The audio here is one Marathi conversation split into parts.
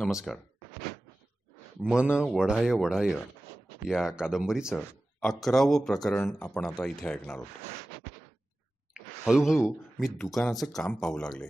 नमस्कार. मन वढाय वढाय या कादंबरीचं अकरावं प्रकरण आपण आता इथे ऐकणार आहोत. हळूहळू मी दुकानाचं काम पाहू लागले.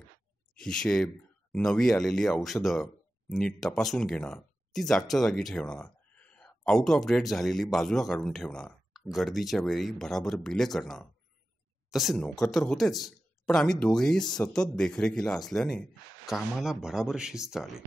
हिशेब नवी आलेली औषधं नीट तपासून घेणं ती जागच्या जागी ठेवणं आउट ऑफ डेट झालेली बाजूला काढून ठेवणं गर्दीच्या वेळी भराभर बिले करणं. तसे नोकर तर होतेच पण आम्ही दोघेही सतत देखरेखीला असल्याने कामाला भराभर शिस्त आली.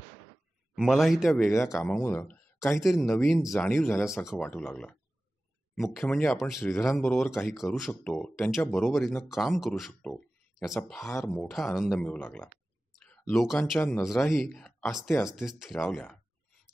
मलाही त्या वेगळ्या कामामुळं काहीतरी नवीन जाणीव झाल्यासारखं वाटू लागलं. मुख्य म्हणजे आपण श्रीधरांबरोबर काही करू शकतो त्यांच्या बरोबरीनं काम करू शकतो याचा फार मोठा आनंद मिळू लागला. लोकांच्या नजराही आस्ते आस्ते स्थिरावल्या.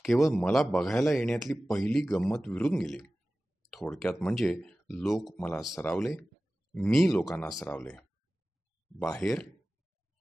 केवळ मला बघायला येण्यातली पहिली गंमत विरून गेली. थोडक्यात म्हणजे लोक मला सरावले मी लोकांना सरावले. बाहेर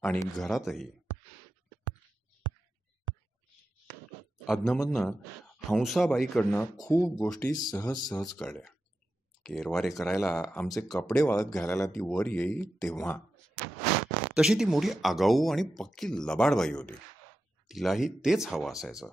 आणि घरातही. अधनमधनं हंसाबाईकडनं खूप गोष्टी सहज सहज कळल्या. केरवारे करायला आमचे कपडे वाळत घालायला ती वर येई तेव्हा. तशी ती मोठी आगाऊ आणि पक्की लबाडबाई होती. तिलाही तेच हवं असायचं.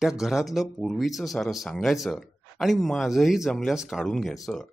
त्या घरातलं पूर्वीचं सारं सांगायचं आणि माझंही जमल्यास काढून घ्यायचं.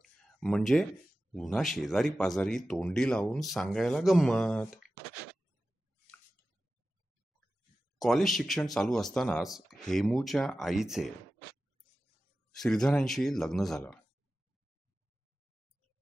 म्हणजे पुन्हा शेजारी पाजारी तोंडी लावून सांगायला गंमत. कॉलेज शिक्षण चालू असतानाच हेमूच्या आईचे श्रीधरांशी लग्न झालं.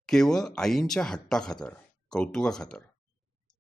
केवळ आईंच्या हट्टाखातर कौतुकाखातर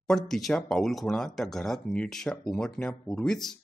पण तिच्या पाऊलखोणा त्या घरात नीटशा उमटण्यापूर्वीच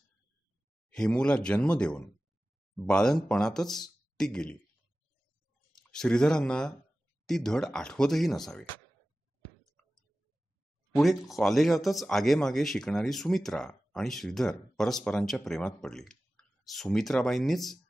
हेमूला जन्म देऊन बाळणपणातच ती गेली. श्रीधरांना ती धड आठवतही नसावी. पुढे कॉलेजातच आगेमागे शिकणारी सुमित्रा आणि श्रीधर परस्परांच्या प्रेमात पडली. सुमित्राबाईंनीच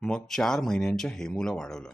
मग चार महिन्यांच्या हेमूला वाढवलं.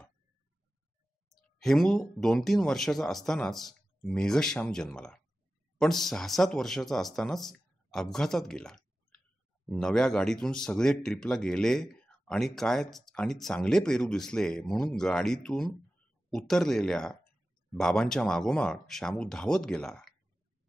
हेमू दोन तीन वर्षाचा असतानाच मेघश्याम जन्मला. पण सहा सात वर्षाचा असतानाच अपघातात गेला. नव्या गाडीतून सगळे ट्रिपला गेले आणि काय आणि चांगले पेरू दिसले म्हणून गाडीतून उतरलेल्या बाबांच्या मागोमाग श्यामू धावत गेला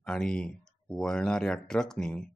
आणि वळणाऱ्या ट्रकनी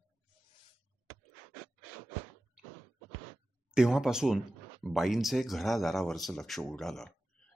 तेव्हापासून बाईंचे घरादारावरचं लक्ष उडालं.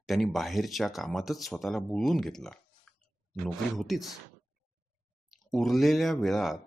त्यांनी बाहेरच्या कामातच स्वतःला बुळवून घेतला. नोकरी होतीच. उरलेल्या वेळात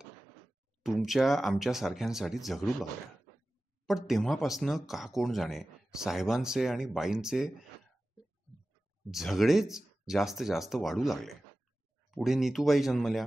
तुमच्या आमच्या सारख्यांसाठी झगडू लागल्या. पण तेव्हापासनं का कोण जाणे? साहेबांचे आणि बाईंचे झगडेच जास्त जास्त वाढू लागले. पुढे नीतूबाई जन्मल्या.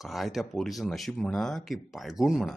काय त्या पोरीचं नशीब म्हणा की पायगुण म्हणा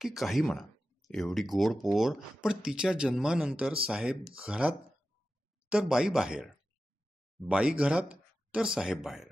की काही म्हणा. एवढी गोड पोर पण तिच्या जन्मानंतर साहेब घरात तर बाई बाहेर. बाई घरात तर साहेब बाहेर.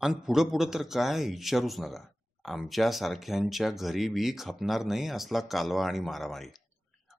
आणि पुढं पुढं तर काय विचारूच नका. आमच्या सारख्यांच्या घरी बी खपणार नाही असला कालवा आणि मारामारी.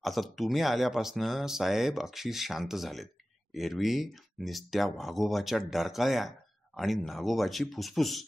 आता तुम्ही आल्यापासनं साहेब अक्षी शांत झालेत. एरवी निस्त्या वाघोबाच्या डरकाळ्या आणि नागोबाची फुसफुस.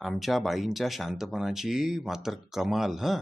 आमच्या बाईंच्या शांतपणाची मात्र कमाल ह?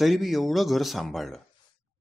तरी बी एवढं घर सांभाळलं.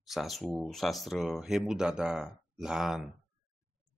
सासू सासर हेमू दादा लहान.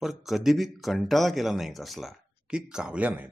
पर कधी बी कंटाळा केला नाही कसला की कावल्या नाहीत.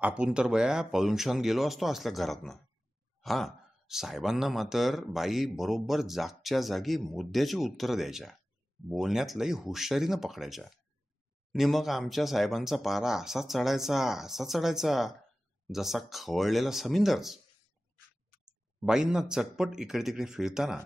आपण तर बया पळूनशान गेलो असतो असल्या घरातनं. हा साहेबांना मात्र बाई बरोबर जागच्या जागी मुद्द्याची उत्तरं द्यायच्या. बोलण्यात लई हुशारीनं पकडायच्या. नि मग आमच्या साहेबांचा पारा असा चढायचा असा चढायचा जसा खवळलेला समिंदरच. बाईंना चटपट इकडे तिकडे फिरताना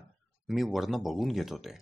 मी वर्ण बघून घेत होते.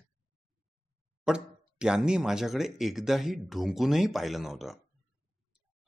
पण त्यांनी माझ्याकडे एकदाही ढुंकूनही पाहिलं नव्हतं.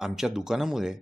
आमच्या दुकानामुळे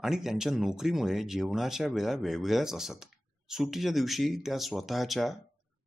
आणि त्यांच्या नोकरीमुळे जेवणाच्या वेळा वेगवेगळ्याच असत. सुट्टीच्या दिवशी त्या स्वतःच्या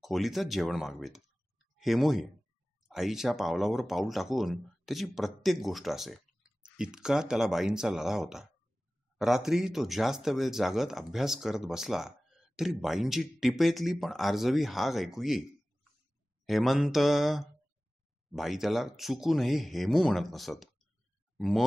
खोलीतच जेवण मागवीत. हेमोही आईच्या पावलावर पाऊल टाकून त्याची प्रत्येक गोष्ट असे इतका त्याला बाईंचा लढा होता. रात्री तो जास्त वेळ जागत अभ्यास करत बसला तरी बाईंची टिपेतली पण आर्जवी हाग ऐकू ये हेमंत! बाई त्याला चुकूनही हेमू म्हणत नसत. म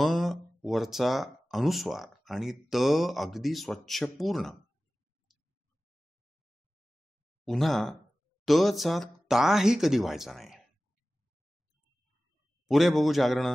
वरचा अनुस्वार आणि त अगदी स्वच्छ पूर्ण पुन्हा तचा ताही कधी व्हायचा नाही. पुरे बघू जागरण.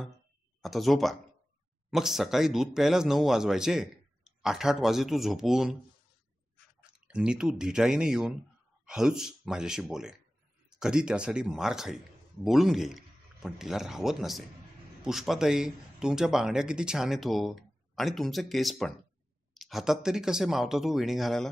आता झोपा मग सकाळी दूध प्यायलाच नऊ वाजवायचे. आठ आठ वाजे तू झोपून. नीतू धिटाईने येऊन हळूच माझ्याशी बोले. कधी त्यासाठी मार खाई बोलून घेईल पण तिला राहवत नसे. पुष्पाताई तुमच्या बांगड्या किती छान येतो हो. आणि तुमचे केस पण. हातात तरी कसे मावता तो वेणी घालायला?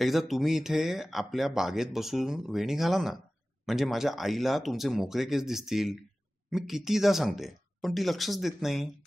एकदा तुम्ही इथे आपल्या बागेत बसून वेणी घाला ना. म्हणजे माझ्या आईला तुमचे मोकळे केस दिसतील. मी कितीदा सांगते पण ती लक्षच देत नाही.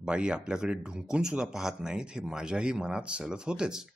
बाई आपल्याकडे ढुंकून सुद्धा पाहत नाहीत हे माझ्याही मनात सलत होतेच.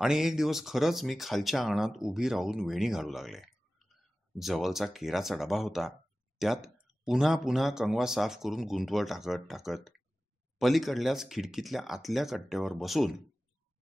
आणि एक दिवस खरंच मी खालच्या अंगणात उभी राहून वेणी घालू लागले. जवळचा केराचा डबा होता. त्यात पुन्हा पुन्हा कंगवा साफ करून गुंतवळ टाकत टाकत पलीकडल्याच खिडकीतल्या आतल्या कट्ट्यावर बसून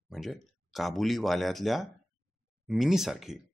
म्हणजे काबुलीवाल्यातल्या मिनीसारखी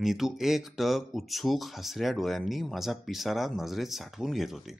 नीतू एकटक उत्सुक हसऱ्या डोळ्यांनी माझा पिसारा नजरेत साठवून घेत होती.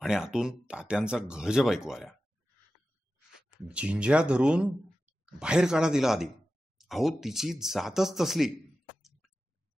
आणि आतून तात्यांचा गज बायको आल्या. झिंज्या धरून बाहेर काढा दिला आधी. अहो तिची जातच तसली.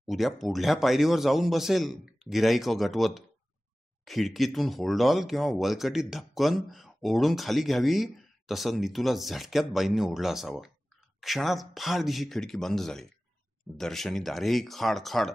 उद्या पुढल्या पायरीवर जाऊन बसेल गिराईक गटवत. खिडकीतून होल्डॉल किंवा वलकटी धपकन ओढून खाली घ्यावी तसं नितूला झटक्यात बाईंनी ओढलं असावं. क्षणात फार दिशी खिडकी बंद झाली. दर्शनी दारेही खाड खाड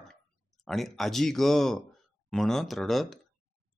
आणि आजी ग म्हणत रडत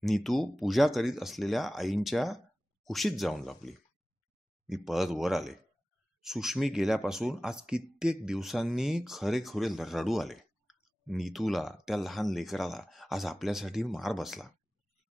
नीतू पूजा करीत असलेल्या आईंच्या कुशीत जाऊन लागली. मी पळत वर आले. सुष्मी गेल्यापासून आज कित्येक दिवसांनी खरेखुरे रडू आले. नीतूला त्या लहान लेकराला आज आपल्यासाठी मार बसला.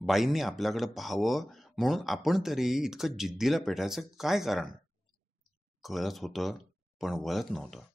बाईंनी आपल्याकडे पाहावं म्हणून आपण तरी इतकं जिद्दीला पेटायचं काय कारण? कळत होतं पण वळत नव्हतं.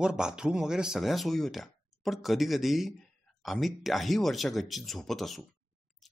वर बाथरूम वगैरे सगळ्या सोयी होत्या. पण कधीकधी आम्ही त्याही वरच्या गच्चीत झोपत असू.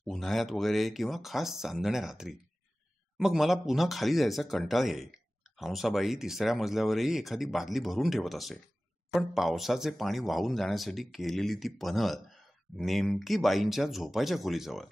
उन्हाळ्यात वगैरे किंवा खास चांदण्या रात्री. मग मला पुन्हा खाली जायचा कंटाळ येई हंसाबाई तिसऱ्या मजल्यावरही एखादी बादली भरून ठेवत असे. पण पावसाचे पाणी वाहून जाण्यासाठी केलेली ती पन्हळ नेमकी बाईंच्या झोपायच्या खोलीजवळ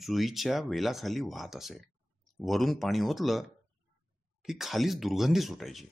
जुईच्या वेलाखाली वाहत असे. वरून पाणी ओतलं की खालीच दुर्गंधी सुटायची.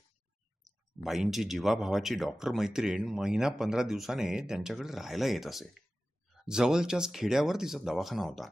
बाईंची जीवाभावाची डॉक्टर मैत्रीण महिना पंधरा दिवसाने त्यांच्याकडे राहायला येत असे. जवळच्याच खेड्यावर तिचा दवाखाना होता.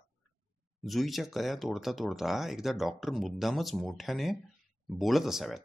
जुईच्या कळ्या तोडता तोडता एकदा डॉक्टर मुद्दामच मोठ्याने बोलत असाव्यात.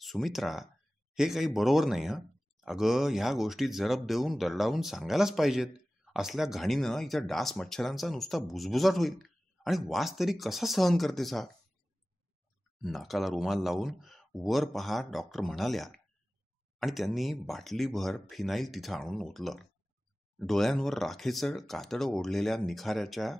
सुमित्रा हे काही बरोबर नाही हं. अगं ह्या गोष्टी जरब देऊन दरडावून सांगायलाच पाहिजेत. असल्या घाणीनं इथं डास मच्छरांचा नुसता भुजभुजाट होईल. आणि वास तरी कसा सहन करतेस हा? नाकाला रुमाल लावून वर पहा डॉक्टर म्हणाल्या आणि त्यांनी बाटलीभर फिनाईल तिथं आणून ओतलं. डोळ्यांवर राखेचं कातड ओढलेल्या निखाऱ्याच्या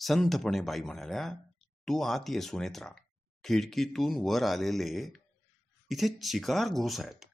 संथपणे बाई म्हणाल्या तू आत ये सुनेत्रा. खिडकीतून वर आलेले इथे चिकार घोस आहेत.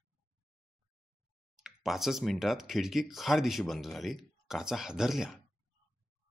पाचच मिनिटात खिडकी खार दिशी बंद झाली. काचा हादरल्या.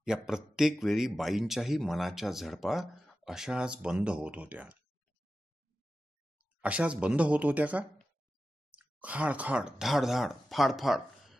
या प्रत्येक वेळी बाईंच्याही मनाच्या झडपा अशाच बंद होत होत्या. अशाच बंद होत होत्या का? खाड खाड धाड धाड फाड फाड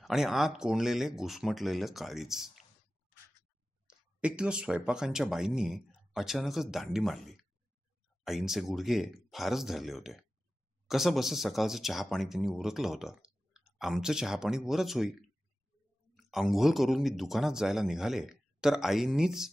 आणि आत कोंडलेले घुसमटलेलं काळीच एक दिवस स्वयंपाकांच्या बाईंनी अचानकच दांडी मारली. आईंचे गुडघे फारच धरले होते. कसं बस सकाळचं चहा पाणी त्यांनी उरकलं होतं. आमचं चहापाणी वरच होई. आंघोळ करून मी दुकानात जायला निघाले तर आईंनीच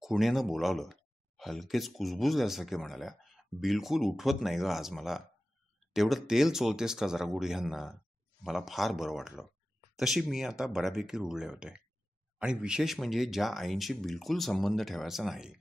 खुण्यानं बोलावलं. हलकेच कुजबुजल्यासारखे म्हणाल्या बिलकुल उठवत नाही ग आज मला. तेवढं तेल चोलतेस का जरा गुडघ्यांना? मला फार बरं वाटलं. तशी मी आता बऱ्यापैकी रुळले होते. आणि विशेष म्हणजे ज्या आईंशी बिलकुल संबंध ठेवायचा नाही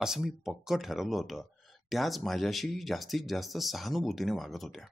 असं मी पक्क ठरवलं होतं. त्याच माझ्याशी जास्तीत जास्त सहानुभूतीने वागत होत्या.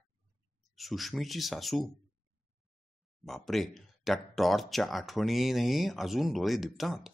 सुष्मीची सासू. बापरे! त्या टॉर्चच्या आठवणीनेही अजून डोळे दिपतात.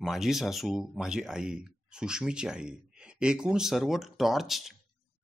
माझी सासू माझी आई सुष्मीची आई एकूण सर्व टॉर्च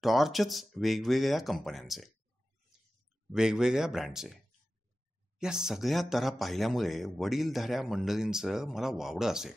टॉर्चच वेगवेगळ्या कंपन्यांचे वेगवेगळ्या ब्रँडचे. या सगळ्या तरा पाहिल्यामुळे वडीलधाऱ्या मंडळींचं मला वावडं असे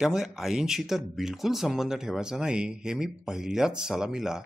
त्यामुळे आईंशी तर बिलकुल संबंध ठेवायचा नाही हे मी पहिल्याच सलामीला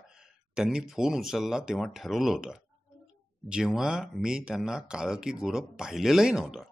त्यांनी फोन उचलला तेव्हा ठरवलं होतं. जेव्हा मी त्यांना काळकी गोरं पाहिलेलंही नव्हतं.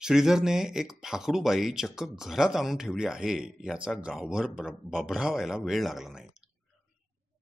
श्रीधरने एक फाकडूबाई चक्क घरात आणून ठेवली आहे याचा गावभर बभरावायला वेळ लागला नाही.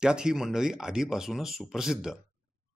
त्यात ही मंडळी आधीपासूनच सुप्रसिद्ध.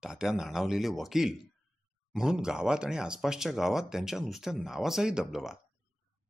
तात्या नाणावलेले वकील. म्हणून गावात आणि आसपासच्या गावात त्यांच्या नुसत्या नावाचाही दबदबा.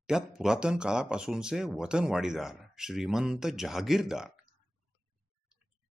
त्यात पुरातन काळापासूनचे वतनवाडीदार श्रीमंत जहागीरदार.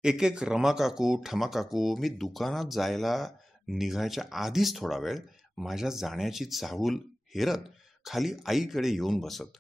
एक एक रमाकाकू ठमाकाकू मी दुकानात जायला निघायच्या आधीच थोडा वेळ माझ्या जाण्याची चाहूल हेरत खाली आईकडे येऊन बसत.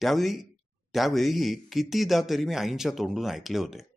त्यावेळी त्यावेळीही कितीदा तरी मी आईंच्या तोंडून ऐकले होते.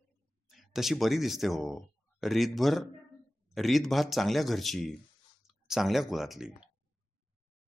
तशी बरी दिसते हो. रीतभर रीतभात चांगल्या घरची चांगल्या कुळातली.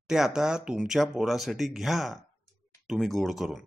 ते आता तुमच्या पोरासाठी घ्या तुम्ही गोड करून.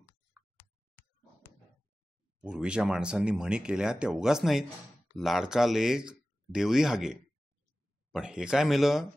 पूर्वीच्या माणसांनी म्हणी केल्या त्या उगाच नाहीत. लाडका लेख देवळी हागे. पण हे काय मेलं?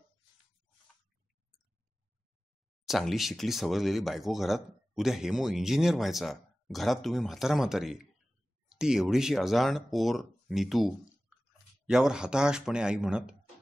चांगली शिकली सवरलेली बायको घरात. उद्या हेमो इंजिनियर व्हायचा. घरात तुम्ही म्हातारा म्हातारी ती एवढीशी अजाण पोर नीतू यावर हताशपणे आई म्हणत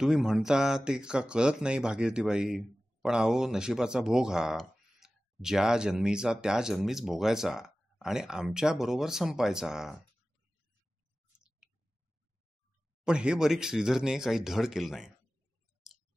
तुम्ही म्हणता ते का कळत नाही भागीरथीबाई पण अहो नशिबाचा भोग हा. ज्या जन्मीचा त्या जन्मीच भोगायचा आणि आमच्या बरोबर संपायचा. पण हे बरीक श्रीधरने काही धड केलं नाही.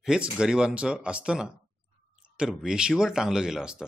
हेच गरिबांचं असतं ना तर वेशीवर टांगलं गेलं असतं.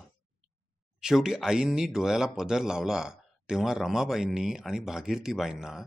शेवटी आईंनी डोळ्याला पदर लावला तेव्हा रमाबाईंनी आणि भागीरथीबाईंना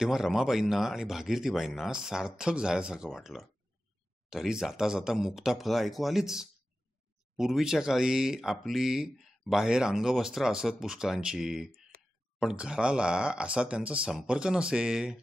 तेव्हा रमाबाईंना आणि भागीरथीबाईंना सार्थक झाल्यासारखं वाटलं. तरी जाता जाता मुक्ता फळं ऐकू आलीच. पूर्वीच्या काळी आपली बाहेर अंगवस्त्र असत पुष्कळांची पण घराला असा त्यांचा संपर्क नसे.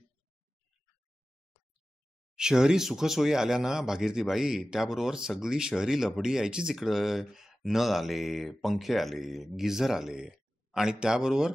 शहरी सुखसोयी आल्या ना भागीरथीबाई त्याबरोबर सगळी शहरी लफडी यायचीच इकडं. नळ आले पंखे आले गिझर आले. आणि त्याबरोबर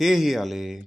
हेही आले.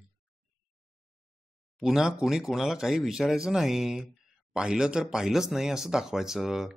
पुन्हा कुणी कोणाला काही विचारायचं नाही. पाहिलं तर पाहिलंच नाही असं दाखवायचं.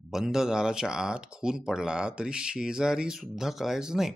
बंद दाराच्या आत खून पडला तरी शेजारी सुद्धा कळायचं नाही.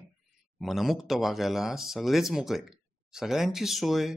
मनमुक्त वागायला सगळेच मोकळे. सगळ्यांची सोय.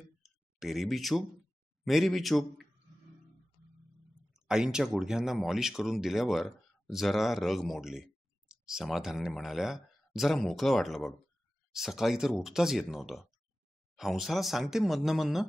तेरी बी चूप मेरी बी चूप. आईंच्या गुडघ्यांना मॉलिश करून दिल्यावर जरा रग मोडली. समाधानाने म्हणाल्या जरा मोकळं वाटलं बघ. सकाळी तर उठताच येत नव्हतं. हंसाला सांगते मधनं मधनं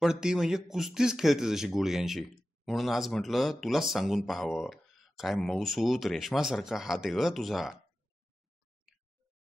पण ती म्हणजे कुस्तीच खेळते जशी गुडघ्यांशी. म्हणून आज म्हटलं तुलाच सांगून पाहावं. काय मौसूत रेशमासारखा हात आहे ग तुझा.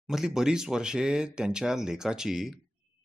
मधली बरीच वर्षे त्यांच्या लेकाची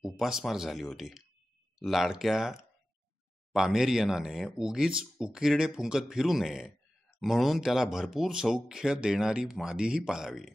उपासमार झाली होती. लाडक्या पामेरियनाने उगीच उकिरडे फुंकत फिरू नये म्हणून त्याला भरपूर सौख्य देणारी मादीही पाळावी.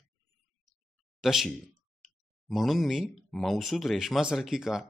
तशी म्हणून मी मौसूद रेशमासारखी का?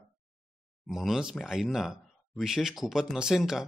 म्हणूनच मी आईंना विशेष खूपत नसेन का?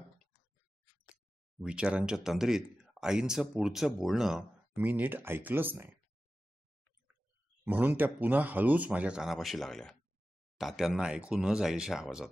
विचारांच्या तंद्रीत आईंचं पुढचं बोलणं मी नीट ऐकलंच नाही. म्हणून त्या पुन्हा हळूच माझ्या कानापाशी लागल्या. तात्यांना ऐकू न जाईलशा आवाजात.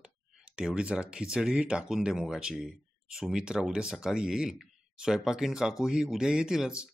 तेवढी जरा खिचडीही टाकून दे मुगाची. सुमित्रा उद्या सकाळी येईल. स्वयंपाकीन काकूही उद्या येतीलच.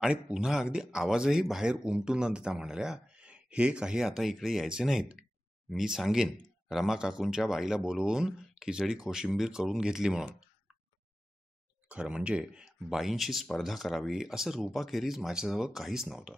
आणि पुन्हा अगदी आवाजही बाहेर उमटून न देता म्हणाल्या हे काही आता इकडे यायचे नाहीत. मी सांगेन रमा काकूंच्या बाईला बोलवून खिचडी कोशिंबीर करून घेतली म्हणून. खरं म्हणजे बाईंशी स्पर्धा करावी असं रूपाखेरीज माझ्याजवळ काहीच नव्हतं.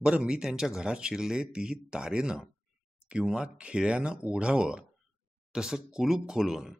बरं मी त्यांच्या घरात शिरले तीही तारेनं किंवा खिळ्यानं ओढावं तसं कुलूप खोलून.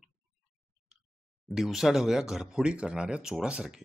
दिवसाढवळ्या घरफोडी करणाऱ्या चोरासारखी.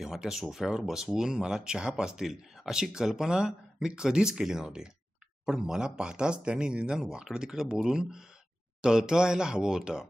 तेव्हा त्या सोफ्यावर बसवून मला चहा पाजतील अशी कल्पना मी कधीच केली नव्हती. पण मला पाहताच त्यांनी निदान वाकडं तिकडं बोलून तळतळायला हवं होतं.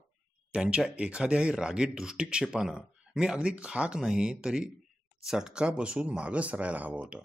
त्यांच्या एखाद्याही रागीट दृष्टिक्षेपानं मी अगदी खाक नाही तरी चटका बसून मागं सरायला हवं होतं.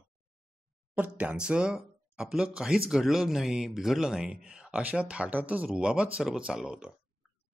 पण त्यांचं आपलं काहीच घडलं नाही बिघडलं नाही अशा थाटातच रुबाबात सर्व चाललं होतं.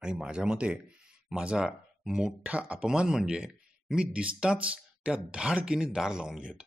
आणि माझ्या मते माझा मोठा अपमान म्हणजे मी दिसताच त्या धाडकीने दार लावून घेत.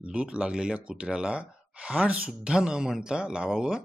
लूत लागलेल्या कुत्र्याला हाड सुद्धा न म्हणता लावावं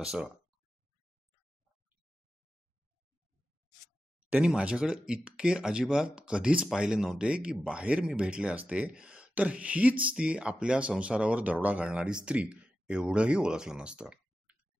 तसं. त्यांनी माझ्याकडे इतके अजिबात कधीच पाहिले नव्हते की बाहेर मी भेटले असते तर हीच ती आपल्या संसारावर दरोडा घालणारी स्त्री एवढंही ओळखलं नसतं.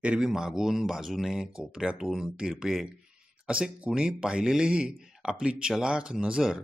एरवी मागून बाजूने कोपऱ्यातून तिरपे असे कुणी पाहिलेलेही आपली चलाख नजर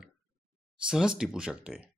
सहज टिपू शकते.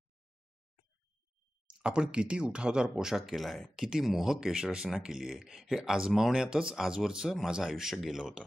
आपण किती उठावदार पोशाख केलाय किती मोहक केशरचना केली आहे हे आजमावण्यातच आजवरचं माझं आयुष्य गेलं होतं.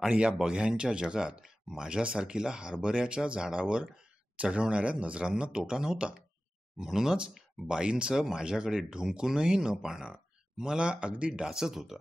आणि या बघ्यांच्या जगात माझ्यासारखीला हरभऱ्याच्या झाडावर चढवणाऱ्या नजरांना तोटा नव्हता. म्हणूनच बाईंचं माझ्याकडे ढुंकूनही न पाहणं मला अगदी डाचत होतं.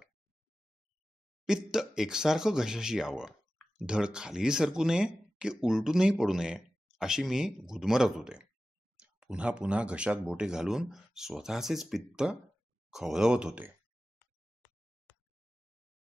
पित्त एकसारखं घशाशी यावं. धड खालीही सरकू नये की उलटूनही पडू नये. अशी मी गुदमरत होते. पुन्हा पुन्हा घशात बोटे घालून स्वतःचेच पित्त खवळवत होते.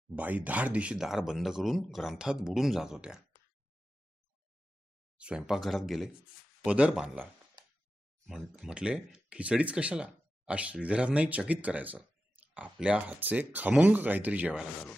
बाई धाड दिशी दार बंद करून ग्रंथात बुडून जात होत्या. स्वयंपाकघरात गेले. पदर बांधला. म्हटले खिचडीच कशाला? आज श्रीधरांनाही चकित करायचं. आपल्या हातचे खमंग काहीतरी जेवायला घालून.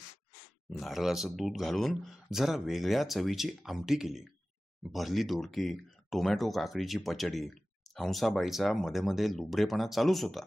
नारळाचं दूध घालून जरा वेगळ्या चवीची आमटी केली. भरली दोडकी टोमॅटो काकडीची पचडी हंसाबाईचा मध्ये मध्ये लुबरेपणा चालूच होता.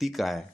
ती काय?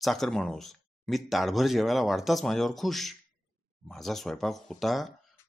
चाकर माणूस. मी ताडभर जेवायला वाढताच माझ्यावर खुश. माझा स्वयंपाक होता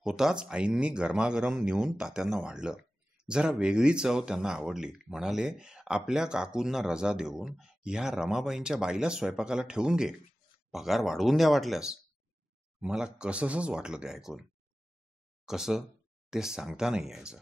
होताच आईंनी गरमागरम नेऊन तात्यांना वाढलं. जरा वेगळी चव त्यांना आवडली. म्हणाले आपल्या काकूंना रजा देऊन ह्या रमाबाईंच्या बाईला स्वयंपाकाला ठेवून घे. पगार वाढवून द्या वाटल्यास. मला कसंच वाटलं ते ऐकून. कसं? ते सांगता नाही यायचं.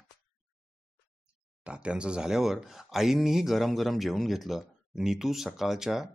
तात्यांचं झाल्यावर आईंनीही गरम गरम जेवून घेतलं. नीतू सकाळच्या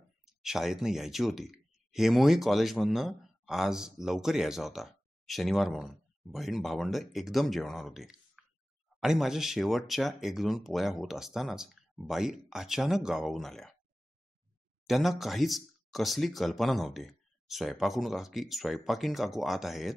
शाळेतनं यायची होती. हेमोही कॉलेजमधनं आज लवकर यायचा होता शनिवार म्हणून. बहीण भावंड एकदम जेवणार होती. आणि माझ्या शेवटच्या एक दोन पोळ्या होत असतानाच बाई अचानक गावाहून आल्या. त्यांना काहीच कसली कल्पना नव्हती. स्वयंपाकून काकी स्वयंपाकीन काकू आत आहेत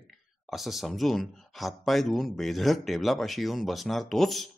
असं समजून हातपाय धुवून बेधडक टेबलापाशी येऊन बसणार तोच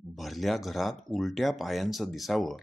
भरल्या घरात उलट्या पायांचं दिसावं.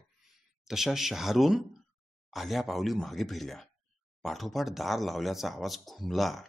तशा शहारून आल्या पावली मागे फिरल्या. पाठोपाठ दार लावल्याचा आवाज घुमला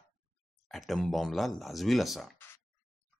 ॲटम बॉम्बला लाजवील असा.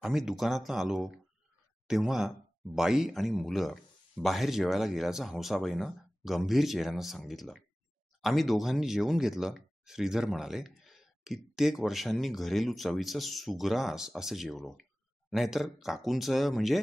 आम्ही दुकानातनं आलो. तेव्हा बाई आणि मुलं बाहेर जेवायला गेल्याचं हंसाबाईनं गंभीर चेहऱ्यानं सांगितलं. आम्ही दोघांनी जेवून घेतलं. श्रीधर म्हणाले कित्येक वर्षांनी घरेलू चवीचं सुग्रास असं जेवलो. नाहीतर काकूंचं म्हणजे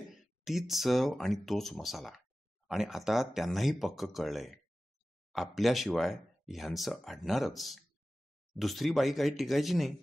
तीच चव आणि तोच मसाला. आणि आता त्यांनाही पक्क कळलंय. आपल्याशिवाय ह्यांचं अडणारच. दुसरी बाई काही टिकायची नाही.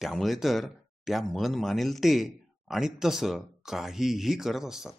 त्यामुळे तर त्या मन मानेल ते आणि तसं काहीही करत असतात.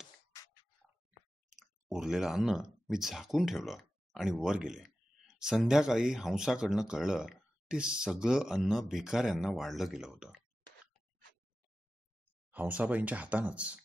उरलेलं अन्न मी झाकून ठेवलं आणि वर गेले. संध्याकाळी हंसाकडनं कळलं ते सगळं अन्न भिकाऱ्यांना वाढलं गेलं होतं. हंसाबाईंच्या हातानंच.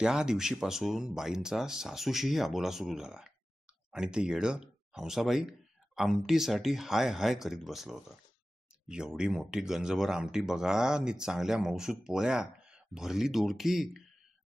त्या दिवशीपासून बाईंचा सासूशीही आबोला सुरू झाला आणि ते येडं हंसाबाई आमटीसाठी हाय हाय करीत बसलं होतं. एवढी मोठी गंजभर आमटी बघा आणि चांगल्या मौसूद पोळ्या भरली दोडकी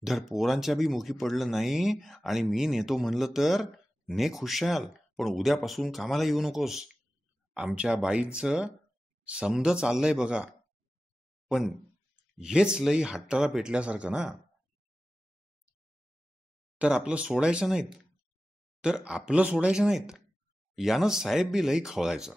धर पोरांच्या बी मुखी पडलं नाही आणि मी नेतो म्हणलं तर ने खुशाल पण उद्यापासून कामाला येऊ नकोस. आमच्या बाईंचं समद चाललंय बघा. पण हेच लई हट्टाला पेटल्यासारखं ना. तर आपलं सोडायचं नाहीत. तर आपलं सोडायचं नाहीत. यानं साहेब बी लई खवळायचं.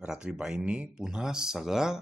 रात्री बाईंनी पुन्हा सगळा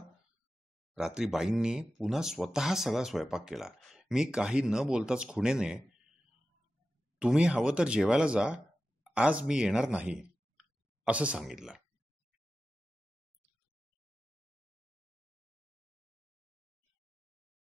रात्री बाईंनी पुन्हा स्वतः सगळा स्वयंपाक केला. मी काही न बोलताच खुणेने तुम्ही हवं तर जेवायला जा आज मी येणार नाही असं सांगितलं.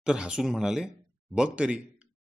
तर हसून म्हणाले बघ तरी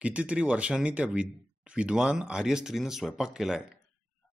कितीतरी वर्षांनी त्या विद्वान आर्य स्त्रीनं स्वयंपाक केलाय.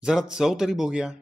जरा चव तरी बघूया.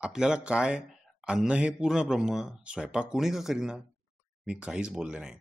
आपल्याला काय अन्न हे पूर्ण ब्रह्म स्वयंपाक कुणी का करीना? मी काहीच बोलले नाही.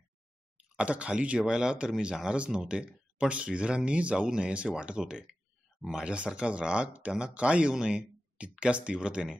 आता खाली जेवायला तर मी जाणारच नव्हते पण श्रीधरांनीही जाऊ नये असे वाटत होते. माझ्यासारखा राग त्यांना का येऊ नये तितक्याच तीव्रतेने.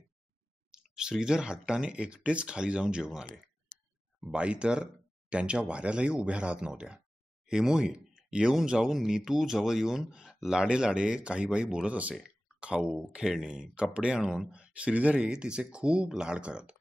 श्रीधर हट्टाने एकटेच खाली जाऊन जेवून आले. बाई तर त्यांच्या वाऱ्यालाही उभ्या राहत नव्हत्या. हेमूही येऊन जाऊन नीतू जवळ येऊन लाडे लाडे काही बाई बोलत असे. खाऊ खेळणे कपडे आणून श्रीधरही तिचे खूप लाड करत.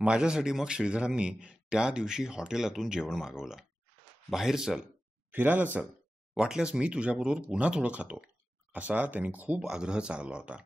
माझ्यासाठी मग श्रीधरांनी त्या दिवशी हॉटेलातून जेवण मागवलं. बाहेर चल फिरायला चल वाटल्यास मी तुझ्याबरोबर पुन्हा थोडं खातो असा त्यांनी खूप आग्रह चालवला होता.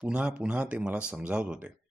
पुन्हा पुन्हा ते मला समजावत होते.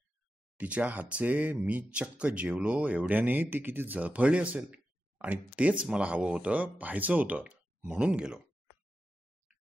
तिच्या हातचे मी चक्क जेवलो एवढ्याने ती किती जळफळली असेल. आणि तेच मला हवं होतं पाहायचं होतं म्हणून गेलो.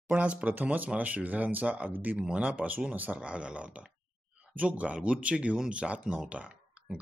पण आज प्रथमच मला श्रीधरांचा अगदी मनापासून असा राग आला होता. जो गालगुच्चे घेऊन जात नव्हता.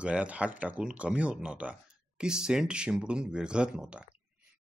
गळ्यात हात टाकून कमी होत नव्हता. की सेंट शिंपडून विरघळत नव्हता.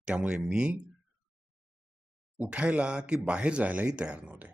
त्यामुळे मी उठायला की बाहेर जायलाही तयार नव्हते.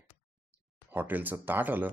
हॉटेलचं ताट आलं.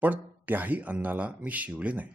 पण त्याही अन्नाला मी शिवले नाही.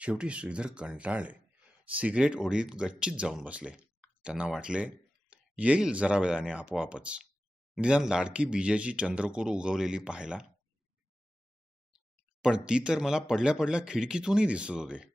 शेवटी श्रीधर कंटाळले. सिगरेट ओढीत गच्चीत जाऊन बसले. त्यांना वाटले येईल जरा वेळाने आपोआपच. निदान लाडकी बीजेची चंद्रकोर उगवलेली पाहायला. पण ती तर मला पडल्या पडल्या खिडकीतूनही दिसत होते.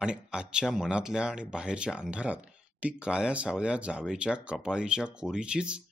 आणि आजच्या मनातल्या आणि बाहेरच्या अंधारात ती काळ्या सावल्या जावेच्या कपाळीच्या कोरीचीच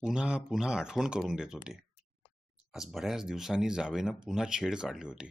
पुन्हा पुन्हा आठवण करून देत होती. आज बऱ्याच दिवसांनी जावेनं पुन्हा छेड काढली होती.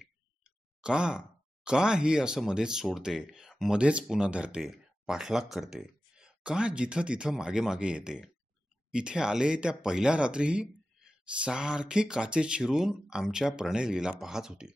का? का ही असं मध्येच सोडते मध्येच पुन्हा धरते पाठलाग करते? का जिथं तिथं मागे मागे येते? इथे आले त्या पहिल्या रात्रीही सारखी काचे शिरून आमच्या प्रणयलीला पाहत होती.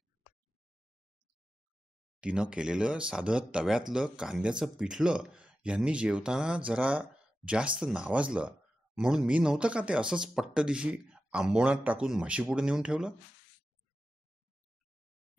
तिनं केलेलं साधं तव्यातलं कांद्याचं पिठलं यांनी जेवताना जरा जास्त नावाजलं. म्हणून मी नव्हतं का ते असंच पट्टदिशी आंबोणात टाकून म्हशीपुढे नेऊन ठेवलं?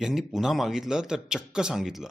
यांनी पुन्हा मागितलं तर चक्क सांगितलं.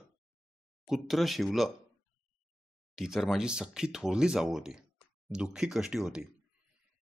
कुत्र शिवलं. ती तर माझी सख्खी थोरली जाऊ होती. दुःखी कष्टी होती.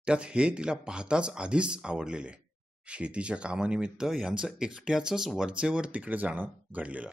त्यात हे तिला पाहताच आधीच आवडलेले. शेतीच्या कामानिमित्त यांचं एकट्याच वरचेवर तिकडे जाणं घडलेलं.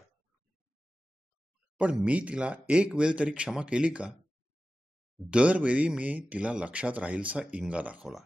पण मी तिला एक वेळ तरी क्षमा केली का? दरवेळी मी तिला लक्षात राहीलसा इंगा दाखवला.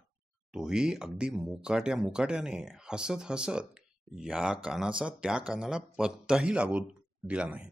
तोही अगदी मुकाट्या मुकाट्याने हसत हसत या कानाचा त्या कानाला पत्ताही लागू दिला नाही.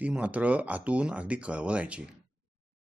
ती मात्र आतून अगदी कळवळायची.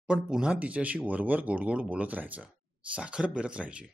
पण पुन्हा तिच्याशी वरवर गोडगोड बोलत राहायचं. साखर पेरत राहायची.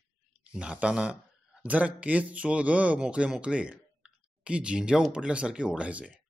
न्हाताना जरा केस चोल ग मोकळे मोकळे की झिंजा उपटल्यासारखे ओढायचे.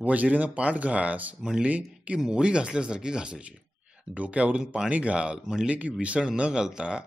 वजरीनं पाठ घास म्हणली की मोरी घासल्यासारखी घासायची. डोक्यावरून पाणी घाल म्हणले की विसण न घालता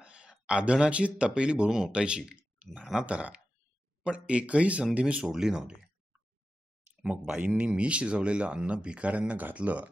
आधणाची तपेली भरून ओतायची. नाना तरा. पण एकही संधी मी सोडली नव्हती. मग बाईंनी मी शिजवलेलं अन्न भिकाऱ्यांना घातलं.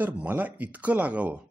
तर मला इतकं लागावं.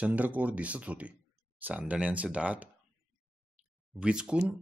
चंद्रकोर दिसत होती. चांदण्यांचे दात विचकून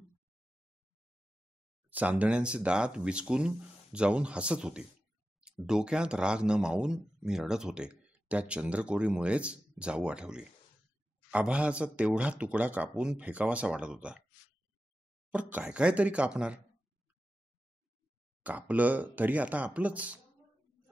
चांदण्यांचे दात विचकून जाऊन हसत होती. डोक्यात राग न मावून मी रडत होते. त्या चंद्रकोरीमुळेच जाऊ आठवली. आभाळाचा तेवढा तुकडा कापून फेकावासा वाटत होता. पण काय काय तरी कापणार? कापलं तरी आता आपलंच.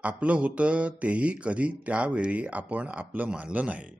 आपलं होतं तेही कधी त्यावेळी आपण आपलं मानलं नाही.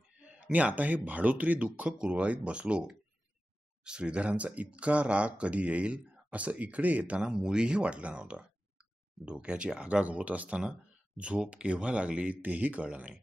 मी आता हे भाडोत्री दुःख कुरवाळीत बसलो. श्रीधरांचा इतका राग कधी येईल असं इकडे येताना मुळीही वाटलं नव्हतं. डोक्याची आगाग होत असताना झोप केव्हा लागली तेही कळलं नाही.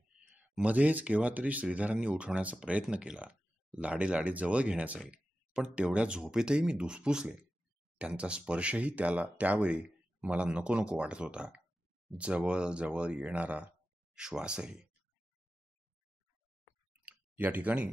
मध्येच केव्हा तरी श्रीधरांनी उठवण्याचा प्रयत्न केला. लाडे लाडे जवळ घेण्याचाही पण तेवढ्या झोपेतही मी दुसपुसले. त्यांचा स्पर्शही त्याला त्यावेळी मला नको नको वाटत होता. जवळ जवळ येणारा श्वासही. या ठिकाणी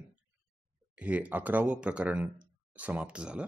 हे अकरावं प्रकरण समाप्त झालं.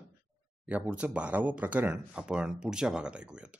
यापुढचं बारावं प्रकरण आपण पुढच्या भागात ऐकूयात.